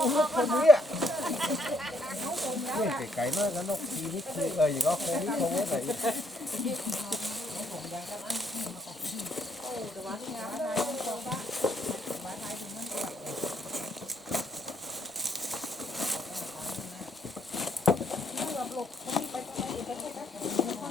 คนนี้นี่ไก่ๆมากแล้วนกทีนี่คือเอออย่างก็โควิดโควิดอะไร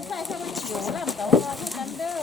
ใช่ใช่มันเขียวแล้วแต่ว่าที่กันเด้อ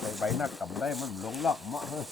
ใส่ใบหน้ากำ ได้มันลงลอกเหมาะเฮ้ย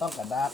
ต้องกระดาษ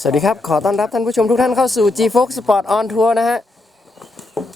สวัสดีครับ ขอต้อนรับท่านผู้ชมทุกท่านเข้าสู่ G Fox Sport on Tour นะฮะ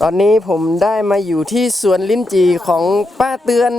ตอนนี้ผมได้มาอยู่ที่สวนลิ้นจีของป้าเตือน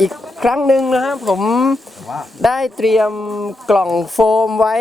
อีกครั้งหนึ่งนะฮะ ผมได้เตรียมกล่องโฟมไว้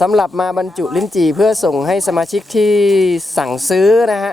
สำหรับมาบรรจุลิ้นจี่เพื่อส่งให้สมาชิกที่สั่งซื้อนะฮะ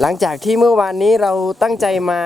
หลังจากที่เมื่อวานนี้เราตั้งใจมา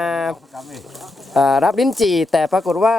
รับลิ้นจี่ แต่ปรากฏว่า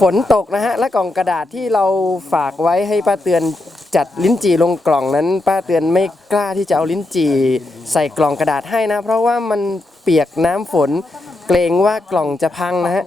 ฝนตกนะฮะและกล่องกระดาษที่เราฝากไว้ให้ป้าเตือนจัดลิ้นจี่ลงกล่องนั้น ป้าเตือนไม่กล้าที่จะเอาลิ้นจี่ ใส่กล่องกระดาษให้นะ เพราะว่ามันเปียกน้ำฝนเกรงว่ากล่องจะพังนะฮะ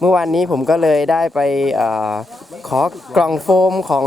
เมื่อวานนี้ผมก็เลยได้ไปอขอกล่องโฟมของ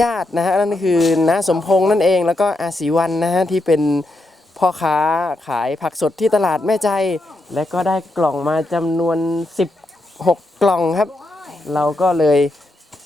ญาตินะฮะนั่นคือน้าสมพงษ์นั่นเองแล้วก็อาศีวันนะฮะที่เป็นพ่อค้าขายผักสดที่ตลาดแม่ใจ และก็ได้กล่องมาจำนวน 16 กล่องครับ เราก็เลย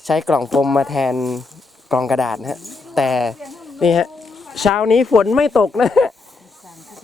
ใช้กล่องโฟมมาแทนกล่องกระดาษนะฮะแต่นี่ฮะเช้านี้ฝนไม่ตกนะฮะ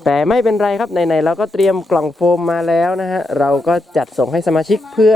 แต่ไม่เป็นไรครับไหนๆเราก็เตรียมกล่องโฟมมาแล้วนะฮะเราก็จัดส่งให้สมาชิกเพื่อ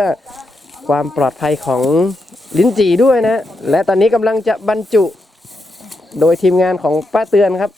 ความปลอดภัยของ ลิ้นจี่ด้วยนะ และตอนนี้กำลังจะบรรจุ โดยทีมงานของป้าเตือนครับ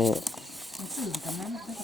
นี่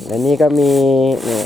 และนี่ก็มีนี่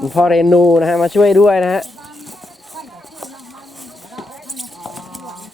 คุณพ่อเรนูนะฮะมาช่วยด้วยนะฮะ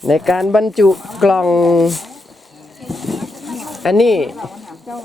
ในการบรรจุกล่อง อันนี้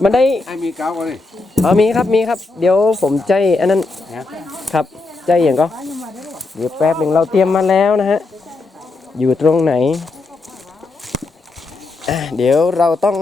มันได้ไอ้มีเกาก็เลยเอามีครับมีครับ เดี๋ยวผมใจอันนั้นนะครับใจอย่างก็เดี๋ยวแป๊บหนึ่งเราเตรียมมาแล้วนะฮะ อยู่ตรงไหน เดี๋ยวเราต้อง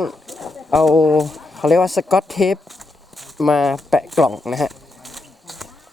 เอาเขาเรียกว่าสกอตเทปมาแปะกล่องนะฮะ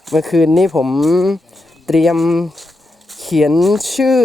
เมื่อคืนนี้ผมเตรียมเขียนชื่อ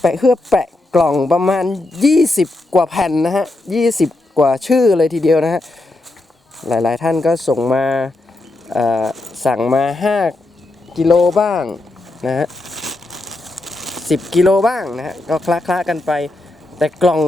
แปะเพื่อแปะกล่องประมาณ 20 กว่าแผ่นนะฮะ 20 กว่าชื่อเลยทีเดียวนะฮะ หลายๆท่านก็ส่งมาสั่งมา 5 กิโลบ้างนะฮะ 10 กิโลบ้างนะฮะก็คละคละๆกันไป แต่กล่อง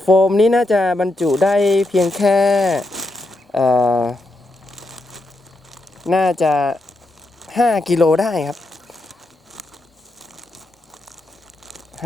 โฟมนี้น่าจะบรรจุได้เพียงแค่เอ่อน่าจะ 5 กิโลได้ครับ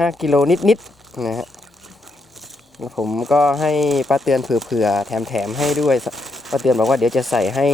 5 กิโลนิดๆนะฮะผมก็ให้ป้าเตือนเผื่อๆแถมๆให้ด้วยป้าเตือนบอกว่าเดี๋ยวจะใส่ให้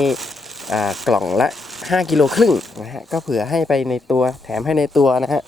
อ่ากล่องละ 5 กิโลครึ่งนะฮะก็เผื่อให้ไปในตัวแถมให้ในตัวนะฮะ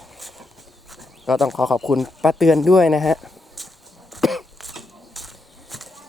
ก็ต้องขอขอบคุณป้าเตือนด้วยนะฮะ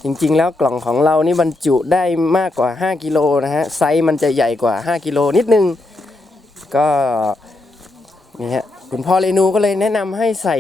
จริงๆแล้วกล่องของเรานี่บรรจุได้มากกว่า 5กิโลนะฮะ ไซส์มันจะใหญ่กว่า 5กิโลนิดนึง ก็นี่ฮะคุณพ่อเรนูก็เลยแนะนำให้ใส่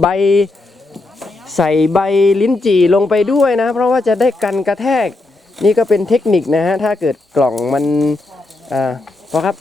ใบใส่ใบลิ้นจี่ลงไปด้วยนะ เพราะว่าจะได้กันกระแทก นี่ก็เป็นเทคนิคนะฮะ ถ้าเกิดกล่องมันอ่าพอครับ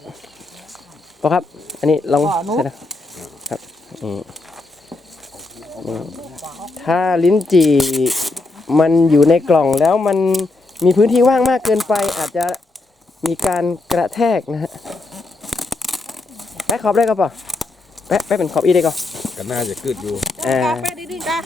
พอครับ อันนี้ลองใส่นะ ถ้าลิ้นจี่มันอยู่ในกล่องแล้วมันมีพื้นที่ว่างมากเกินไป อาจจะมีการกระแทกนะฮะแปะขอบได้ก็ปะแปะแปะเป็นขอบอีได้ก็ก็น่าจะกึดอยู่อ่าไปดีๆจ้ะ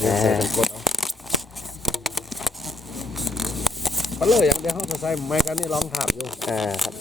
เดี๋ยวใส่ตะกดเอาไปเลยอย่างเดียวเขาจะใส่ไม้กันนี่ลองถามอยู่อ่าครับ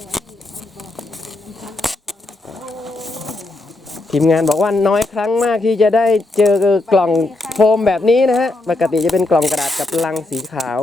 ทีมงานบอกว่าน้อยครั้งมากที่จะได้เจอกล่องโฟมแบบนี้นะฮะปกติจะเป็นกล่องกระดาษกับลังสีขาว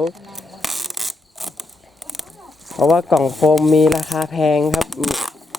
เพราะว่ากล่องโฟมมีราคาแพงครับ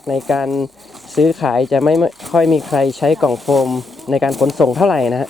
ในการซื้อขายจะไม่ค่อยมีใครใช้กล่องโฟมในการขนส่งเท่าไหร่นะฮะ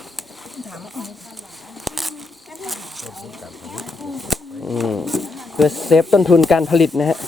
เพื่อเซฟต้นทุนการผลิตนะฮะ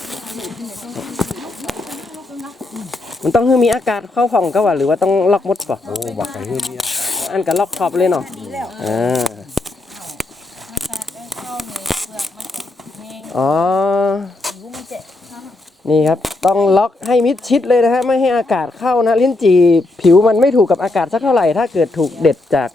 มันต้องให้มีอากาศเข้าห้องก็ว่าหรือว่าต้องล็อกหมดป่ะโอ้บักไก่เฮือมีอะอันกับล็อกขอบเลยเนาะอ่าอ๋อนี่ครับ ต้องล็อกให้มิดชิดเลยนะฮะไม่ให้อากาศเข้านะลิ้นจี่ผิวมันไม่ถูกกับอากาศสักเท่าไหร่ ถ้าเกิดถูกเด็ดจาก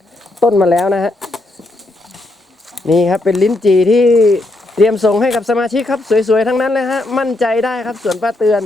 ต้นมาแล้วนะฮะนี่ครับเป็นลิ้นจี่ที่เตรียมส่งให้กับสมาชิกครับ สวยๆทั้งนั้นเลยฮะมั่นใจได้ครับสวนป้าเตือน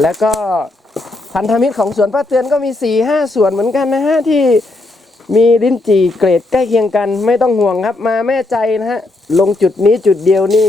แล้วก็พันธมิตรของสวนป้าเตือนก็มี4ี่ห้าสวนเหมือนกันนะฮะที่มีลิ้นจี่เกรดใกล้เคียงกัน ไม่ต้องห่วงครับ มาแม่ใจนะฮะลงจุดนี้จุดเดียวนี่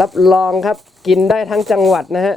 รับรองครับกินได้ทั้งจังหวัดนะฮะ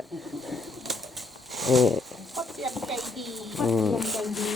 นี่เขาเตรียมใจดีอืมใจดี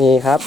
นี่ครับ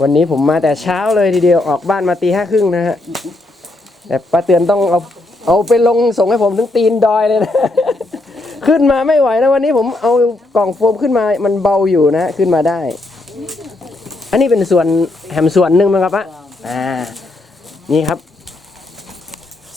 วันนี้ผมมาแต่เช้าเลยทีเดียวออกบ้านมาตีห้าครึ่งนะฮะแต่ป้าเตือนต้องเอาเอาไปลงส่งให้ผมถึงตีนดอยเลยนะ ขึ้นมาไม่ไหวนะวันนี้ผมเอากล่องโฟมขึ้นมามันเบาอยู่นะขึ้นมาได้ อันนี้เป็นส่วนแหมส่วนหนึ่งมั้งครับปะอ่านี่ครับ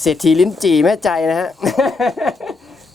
เศรษฐีลิ้นจี่แม่ใจนะฮะ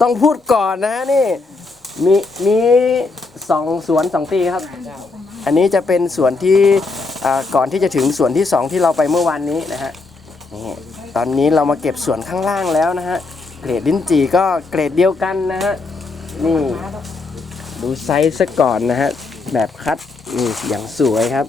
ต้องพูดก่อนนะฮะนี่ มีมีสองสวนสองตีครับ อันนี้จะเป็นสวนที่ก่อนที่จะถึงสวนที่สองที่เราไปเมื่อวานนี้นะฮะนี่ตอนนี้เรามาเก็บสวนข้างล่างแล้วนะฮะ เกรดลิ้นจี่ก็เกรดเดียวกันนะฮะนี่ดูไซส์ซะก่อนนะฮะแบบคัดนี่อย่างสวยครับ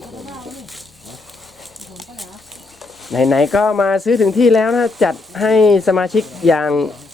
ไหนๆก็มาซื้อถึงที่แล้วนะจัดให้สมาชิกอย่าง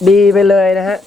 ดีไปเลยนะฮะ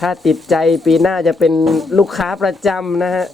ถ้าติดใจปีหน้าจะเป็นลูกค้าประจำนะฮะ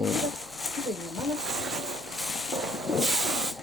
นี่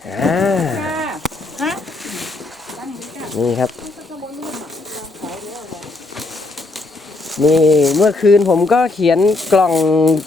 อ่าฮะนี่ครับ นี่เมื่อคืนผมก็เขียนกล่อง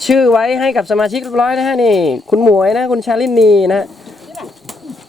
ชื่อไว้ให้กับสมาชิกเรียบร้อยนะฮะนี่ คุณหมวยนะ คุณชาลินีนะ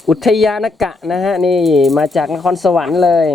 อุทยานกะนะฮะนี่มาจากนครสวรรค์เลย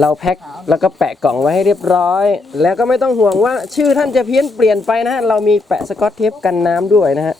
เราแพ็คแล้วก็แปะกล่องไว้ให้เรียบร้อย แล้วก็ไม่ต้องห่วงว่าชื่อท่านจะเพี้ยนเปลี่ยนไปนะฮะเรามีแปะสกอตเทปกันน้ำด้วยนะฮะ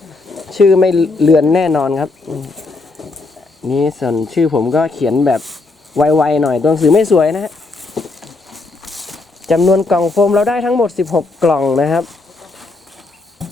ชื่อไม่เลือนแน่นอนครับ นี่ส่วนชื่อผมก็เขียนแบบไวๆหน่อยตัวหนังสือไม่สวยนะฮะ จำนวนกล่องโฟมเราได้ทั้งหมด 16 กล่องนะครับ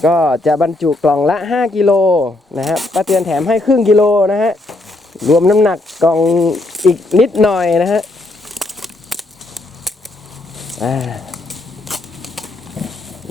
ก็จะบรรจุกล่องละ 5 กิโลนะครับป้าเตือนแถมให้ครึ่งกิโลนะฮะรวมน้ำหนักกล่องอีกนิดหน่อยนะฮะ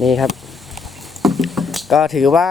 นี่ครับ ก็ถือว่า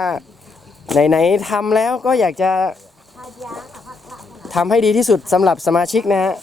ไหนๆทำแล้วก็อยากจะทำให้ดีที่สุดสำหรับสมาชิกนะฮะ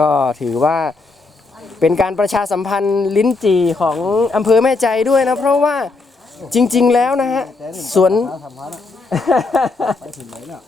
ก็ถือว่า เป็นการประชาสัมพันธ์ลิ้นจี่ของอำเภอแม่ใจด้วยนะ เพราะว่าจริง ๆ แล้วนะฮะสวนทำมาแล้วไปถึงไหนน่ะ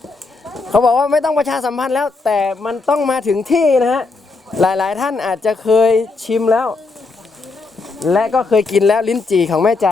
เขาบอกว่าไม่ต้องประชาสัมพันธ์แล้ว แต่มันต้องมาถึงที่นะฮะหลายๆ ท่านอาจจะเคยชิมแล้ว และก็เคยกินแล้วลิ้นจี่ของแม่ใจ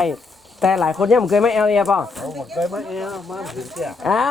แต่หลายคนยังไม่เคยไม่เอาเนี่ยป่ะเอาหมดไปไหมเอ้ามาถึงเสียอ่า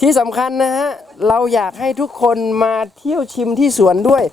ที่สำคัญนะฮะเราอยากให้ทุกคนมาเที่ยวชิมที่สวนด้วย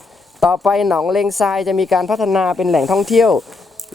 ต่อไปหนองเลงทรายจะมีการพัฒนาเป็นแหล่งท่องเที่ยว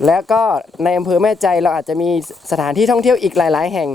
แล้วก็ในอำเภอแม่ใจเราอาจจะมีสถานที่ท่องเที่ยวอีกหลาย ๆ แห่ง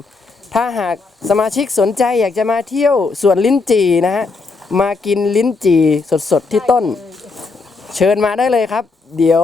ถ้าหากสมาชิกสนใจอยากจะมาเที่ยวสวนลิ้นจี่นะฮะมากินลิ้นจี่สดๆที่ต้น เชิญมาได้เลยครับ เดี๋ยว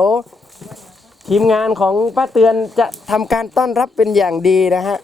ทีมงานของป้าเตือนจะทำการต้อนรับเป็นอย่างดีนะฮะ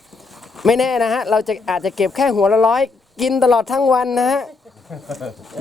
ไม่แน่นะฮะ เราจะอาจจะเก็บแค่หัวละร้อย กินตลอดทั้งวันนะฮะ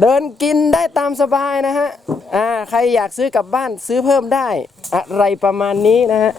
เดินกินได้ตามสบายนะฮะอ่าใครอยากซื้อกลับบ้านซื้อเพิ่มได้ อะไรประมาณนี้นะฮะ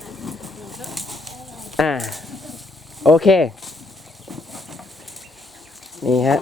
อ่าโอเค นี่ฮะ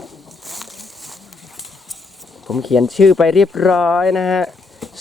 ผมเขียนชื่อไปเรียบร้อยนะฮะ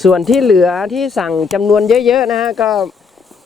ส่วนที่เหลือที่สั่งจำนวนเยอะๆนะฮะ ก็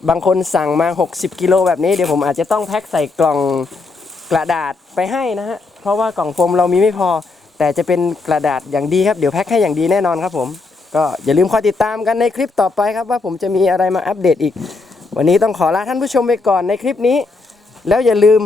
บางคนสั่งมา 60 กิโลแบบนี้ เดี๋ยวผมอาจจะต้องแพ็คใส่กล่องกระดาษไปให้นะฮะ เพราะว่ากล่องโฟมเรามีไม่พอ แต่จะเป็นกระดาษอย่างดีครับเดี๋ยวแพ็คให้อย่างดีแน่นอนครับผม ก็อย่าลืมคอยติดตามกันในคลิปต่อไปครับว่าผมจะมีอะไรมาอัปเดตอีก วันนี้ต้องขอลาท่านผู้ชมไปก่อนในคลิปนี้ แล้วอย่าลืม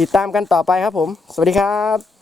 ติดตามกันต่อไปครับผม สวัสดีครับ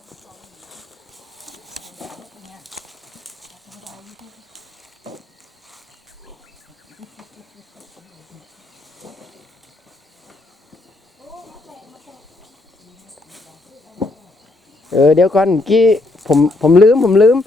เออเดี๋ยวก่อนเมื่อกี้ผมผมลืมผมลืม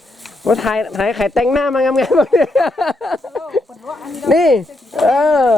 ว่าถ่ายถ่ายไข่แต่งหน้ามางามๆแบบนี้นี่เออ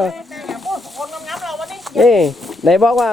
นี่ไหนบอกว่า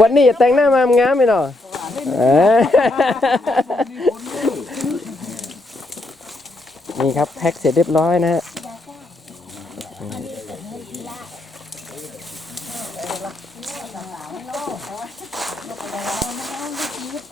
วันนี้จะแต่งหน้ามางามไหมเนาะเออนี่ครับแพ็คเสร็จเรียบร้อยนะฮะ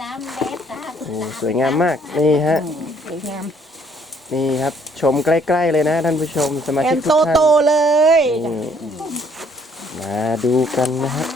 ตามเล็บตาม โอ้สวยงามมากนี่ฮะสวยงามนี่ครับชมใกล้ ๆ เลยนะท่านผู้ชมสมาแอชิกมทุโตกโตท่านๆเลยนี่มาดูกันนะฮะ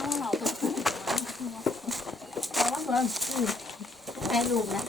ให้ลูกนะ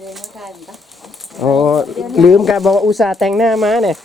เรียนว่าการปะโอ้ลืมกันบอกว่าอุตส่าห์แต่งหน้ามาเนี่ย